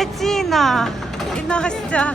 Тетя Тіна і Настя.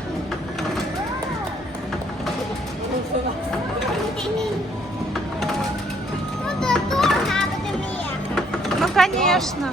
Ну, додому будемо їхати. Ну, звісно.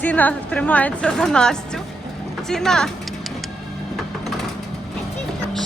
Тіна тримається за Настю. Тіна,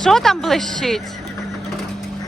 що там блищить?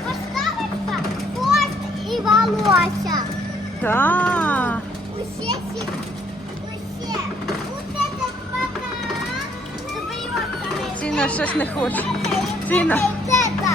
Поставочка, хвост і волосся. Так. Усе сі... Усе. Вот этот пока. Заберется. Тіна щось не хоче. Тіна. Это.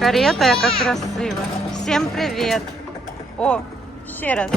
Карета яка красива. Всім привіт. О, ще раз.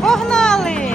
Погнали!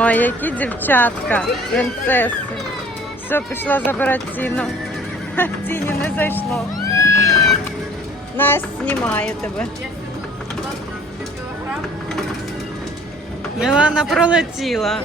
Ой, які дівчатка, принцеси. Все, пішла забирати ціну. Ціні не зайшло. Настя, знімаю тебе. Мілана пролетіла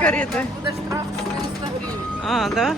з. Буде штраф 400 гривень. А, да?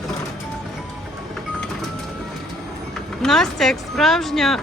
Настя як справжня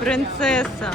принцеса.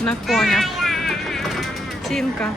На конях. Тінка.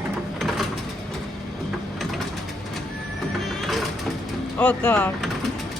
Отак.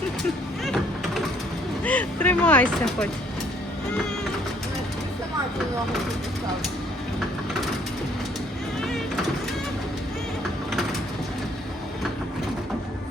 Тримайся хоч. Сама цю ногу.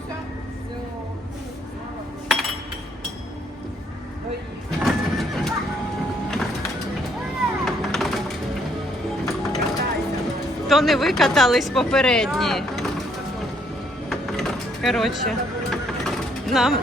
Все, все. То не викатались попередні. Коротше, нам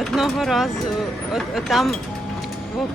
одного разу от, там ну,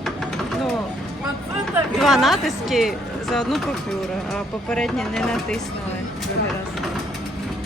два натиски за одну купюру, а попередні не натиснули другий раз.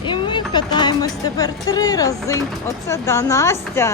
І ми катаємось тепер три рази. Оце да, Настя.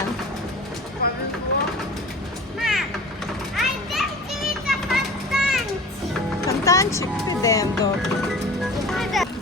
Фонтанчик. Підемо добре.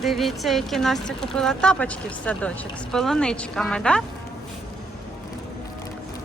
Дивіться, які Настя купила тапочки в садочок з полуничками, так?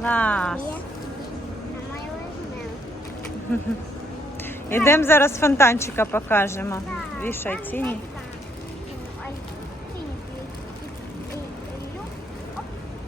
Да? Клас. Ідемо зараз фонтанчика покажемо. Вішай ціні.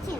Тіні.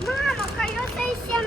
Мама, колеса еще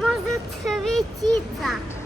может светиться.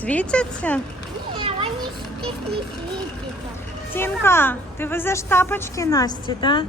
Світяться? Не, они здесь не светятся. Тінка, ти везеш тапочки Насті, так?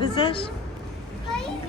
Везеш?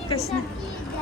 Якось не-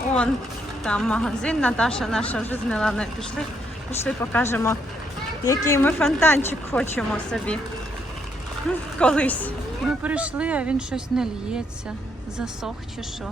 Он там магазин, Наташа наша вже з Міланою пішли. Пішли, покажемо, який ми фонтанчик хочемо собі. Ну, Колись. Ми прийшли, а він щось не лється. Засох чи що.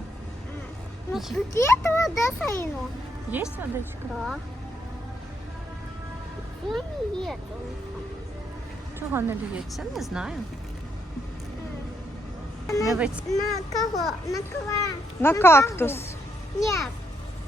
Ну, тут этого да, Саину? Є водичка? Да. Ну, нет. Чого не лється? Не знаю. На, на кого? На кого? На кактус. кого? Нет.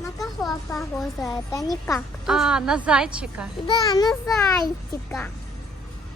На кого похоже это? Не кактус. А, на зайчика. Да, на зайчика.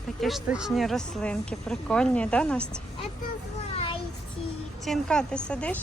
Такі штучні рослинки. Прикольні, да, Настя? Это зайчик. Тінка, ти сидиш?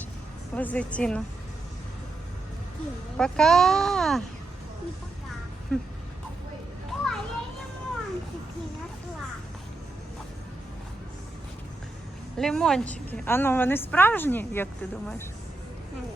Вези Тіну. Пока! Пока. Лимончики. А ну вони справжні, як ти думаєш? Наверное.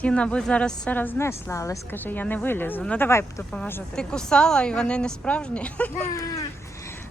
Тіна би зараз все рознесла, але скажи, я не вилізу. Ну давай допоможу. Ти кусала і вони не справжні? Да.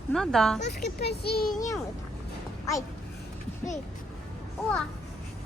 Ну да. Ножки посинеют. Ай. Ты. О,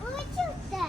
вот это.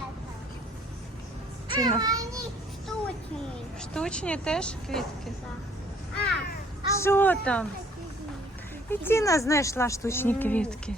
Тіна. А, они штучные. Штучні теж квітки. А, а Що там? І Тіна знайшла штучні квітки.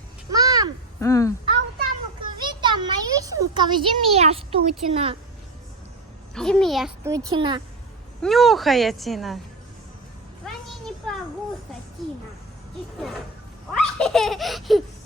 Мам, М. а вот там у квита малюсенького змея штучина. Змея штучина. Нюхає Тіна. Они не погуса, Тина. Ты что?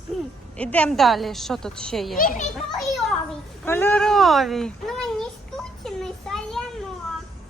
Ой, Ідемо далі. Що тут ще є? прикольный. Кольорові. Ну, они штучные, соляно.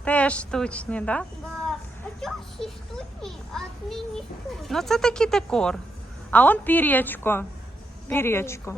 Теж штучні, так? Да? Да. А чё все штучные, а от не штучка. Ну це такий декор. А он пір'ячко. Пір'ячко.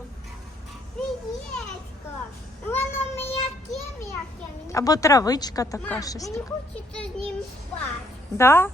Яєчко. Воно м'яке, м'яке. Мені, Або травичка така Мам, щось. мені таке. хочеться з ним спати. Да?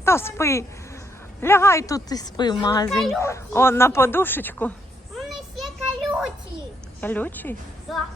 То спи. Лягай тут і спи в магазині. Он на подушечку. Вони всі колючі. Колючий. Да.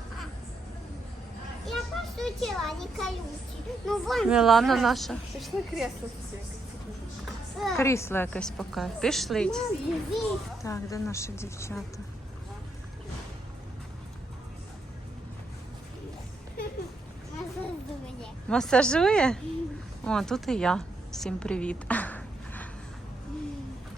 Я пошутила, они колючі. Ну вон. Мілана наша. Пішли кресло всі. Крісло якесь поки. Пішли. Так, де наші дівчата? Масажує. О, тут і я. Всім привіт.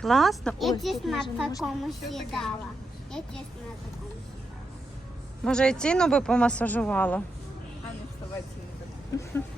Класно. Я може на такому сідала. Я чесно на такому сідала. Може і ціну би помасажувала. А ну вставай, Тіна.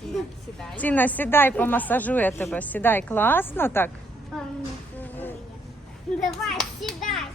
Тіна, сідай. Ціна, сідай, помасажує тебе. Сідай, класно так. Давай, сідай.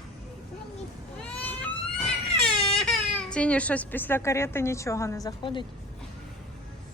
Ціні щось після карети нічого не заходить.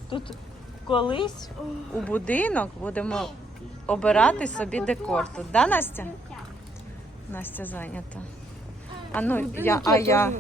Тут колись у будинок будемо обирати собі декор. Тут, да, Настя? Настя зайнята. А ну, я, а я.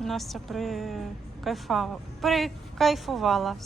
Настя прикайфувала. Прикайфувала.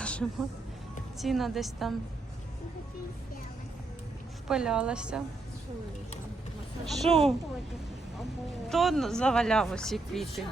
Нажимай. Ціна десь там впилялася. Що? Хто заваляв усі квіти?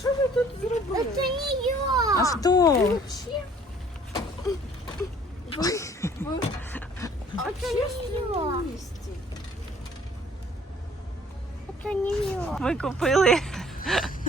Що ви тут зробили? Это не А я. хто? Ви, ви, Это не я. Ми купили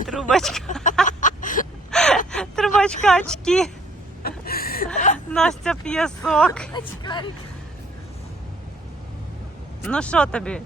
трубочка. Трубочка очки. Настя п'є сок. Очкарик. Ну що тобі?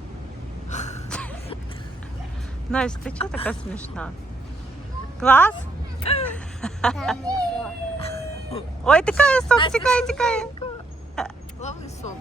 Настя, ти чого така смішна? Клас? Там не я. Ой, тікає сок, тікає, тікає. Главний сок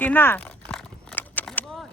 Тіна.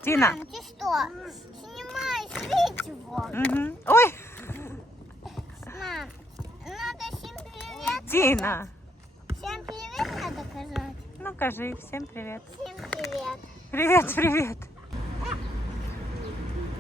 Тіна. Мам, ты что? Снимай видео. Угу. Ой, Мам, надо всем привет. Тіна. Всем привет надо сказать. Ну кажи, всім привіт. Всем привет. Привіт, привіт.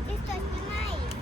Ты что, снимаешь?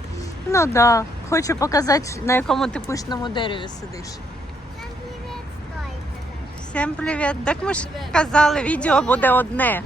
Ну да. Хочу показати, на якому ти пишному дереві сидиш. Всем привет, стой сказать. Всім привіт. Так ми ж казали, відео буде одне.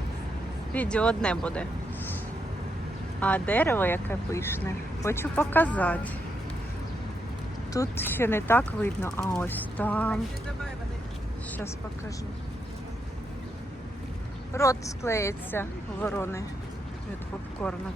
Відео одне буде. А дерево яке пишне. Хочу показати. Тут ще не так видно, а ось там. Зараз покажу. Рот склеїться ворони від попкорну.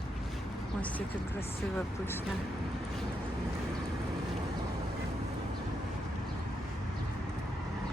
Ось яке красиве пишне.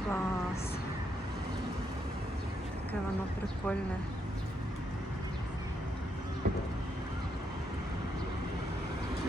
Клас. Таке воно прикольне.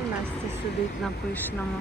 І Настя сидить на пишному.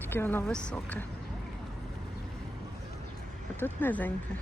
Тільки воно високе. А тут низеньке.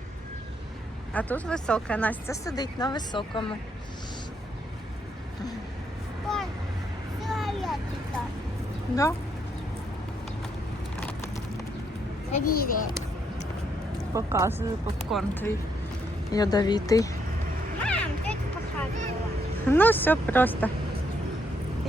А тут високе. Настя сидить на високому. Да? Показую попкорн твій ядовитий. Ну, все просто.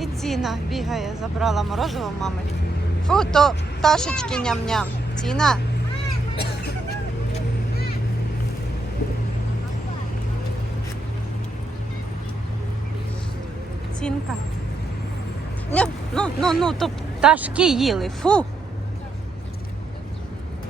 І Тіна бігає, забрала морозиво мами. Фу, то пташечки ням-ням. Тіна. Тінка. Ну, ну, ну, ну, то пташки їли. Фу.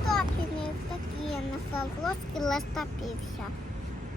Топины такие на полоски растопился.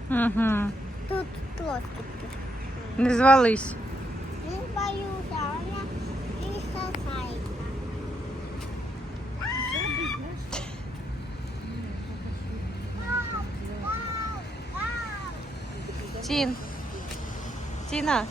Угу. Тут плоски. Не звались. Не она. Тін. Тіна.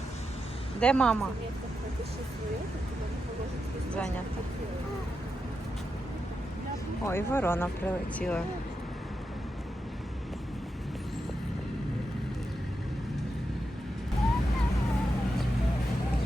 Де мама? Зайнята. Ой, ворона прилетіла.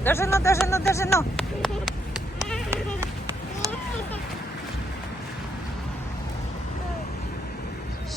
Дожину, дожину, дожину.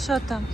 Що там?